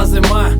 Настала зима,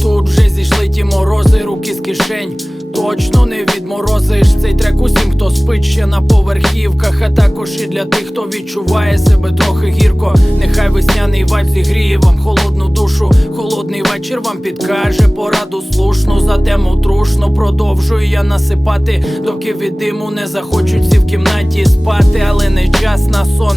тут вже зійшли ті морози, руки з кишень. Точно не відморозиш цей трек усім, хто спить ще на поверхівках, а також і для тих, хто відчуває себе трохи гірко. Нехай весняний вайб зігріє вам холодну душу. холодну вечір вам підкаже пораду слушну за тему трушно. Продовжую я насипати, доки від диму не захочуть всі в кімнаті спати, але не час на сон.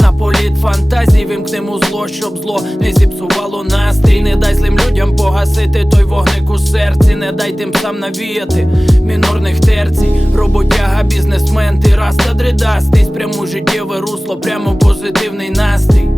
На політ фантазій вимкнемо зло, щоб зло не зіпсувало настрій. Не дай злим людям погасити той вогник у серці. Не дай тим сам навіяти мінорних терцій. Роботяга, бізнесмен, ти раз та дридастий. Спрямуй життєве русло, прямо позитивний настрій.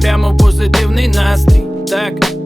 Прямо позитивний настрій, так.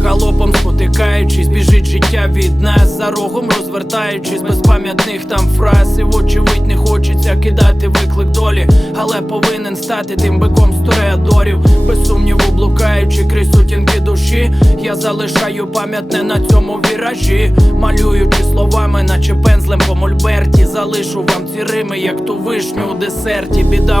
Галопом спотикаючись, біжить життя від нас за рогом розвертаючись, без пам'ятних там фраз. І вочевидь не хочеться кидати виклик долі, але повинен стати тим биком з тореадорів. Без сумніву блукаючи крізь сутінки душі, я залишаю пам'ятне на цьому віражі, малюючи словами, наче пензлем по мольберті. Залишу вам ці рими, як ту вишню у десерті. Біда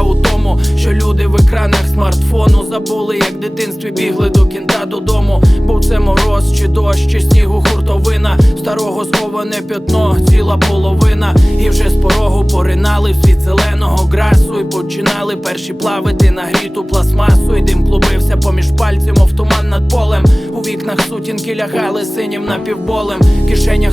у тому, що люди в екранах смартфону забули, як в дитинстві бігли до кінта додому. Був це мороз чи дощ, чи снігу хуртовина, старого сховане п'ятно, ціла половина. І вже з порогу поринали в світ зеленого грасу. І починали перші плавити на гріту пластмасу. І дим клубився поміж пальців, мов туман над полем. У вікнах сутінки лягали синім напівболем. В кишенях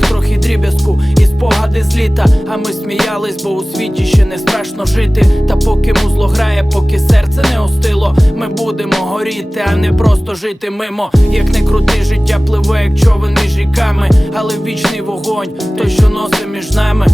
трохи дріб'язку і спогади з літа. А ми сміялись, бо у світі ще не страшно жити. Та поки музло грає, поки серце не остило, ми будемо горіти, а не просто жити мимо. Як не крути, життя пливе, як човен між ріками, але вічний вогонь, той, що носить між нами,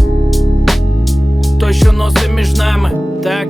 той, що носить між нами, так.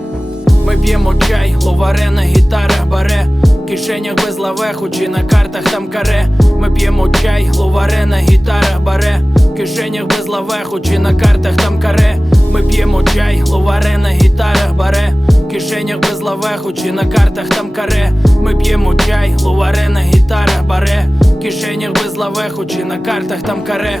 Ми п'ємо чай, ловаре на гітарах баре, в кишенях без лавеху чи на картах там каре. Ми п'ємо чай, ловаре на гітарах баре, в кишенях без лавеху чи на картах там каре. Ми п'ємо чай, ловаре на гітарах баре, в кишенях без лавеху чи на картах там каре. Ми п'ємо чай, ловаре на гітарах баре, в кишенях без лавеху чи на картах там каре.